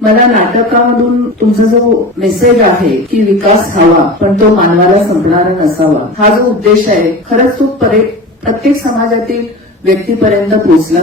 मला नाटकामधून तुमचा जो मेसेज आहे की विकास हवा पण तो मानवाला संपणारा नसावा हा जो उद्देश आहे खरंच तो प्रत्येक समाजातील व्यक्तीपर्यंत पोहोचला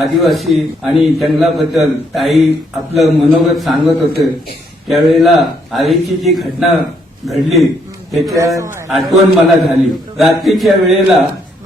आदिवासी आणि जंगलाबद्दल ताई आपलं मनोगत सांगत होते. त्यावेळेला आईची जी घटना घडली त्याच्या आठवण मला झाली. रात्रीच्या वेळेला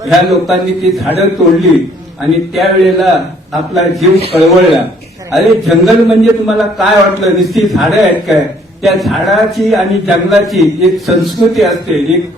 ह्या लोकांनी ती झाडं तोडली आणि त्यावेळेला आपला जीव कळवळला. अरे जंगल म्हणजे तुम्हाला काय वाटलं? नुसती झाडं आहेत काय? त्या झाडाची आणि जंगलाची एक संस्कृती असते. एक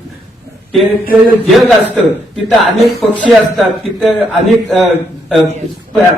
ते जग असतं. तिथं अनेक पक्षी असतात. तिथं अनेक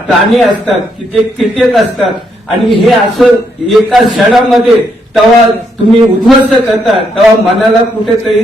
प्राणी असतात. तिथे कीटक असतात. आणि हे असं एका क्षणामध्ये तेव्हा तुम्ही उद्ध्वस्त करता. तेव्हा मनाला कुठेतरी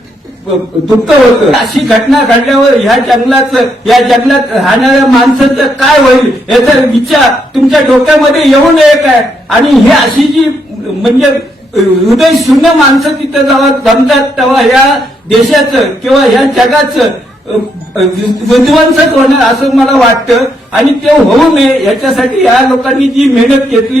दुःख होतं. अशी घटना घडल्यावर ह्या जंगलाचं या जंगलात राहणाऱ्या माणसाचं काय होईल याचा विचार तुमच्या डोक्यामध्ये येऊ नये काय आणि हे अशी जी म्हणजे हृदय शून्य माणसं तिथं जेव्हा जमतात तेव्हा या देशाचं किंवा या जगाचं अ, विध्वंसच होणार असं मला वाटतं. आणि ते होऊ नये याच्यासाठी या लोकांनी जी मेहनत घेतली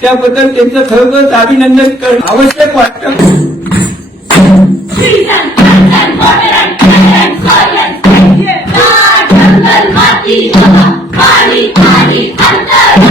त्याबद्दल त्यांचं खरोखरच अभिनंदन करणं आवश्यक वाटतं. பாடி பாடி பாடி அந்த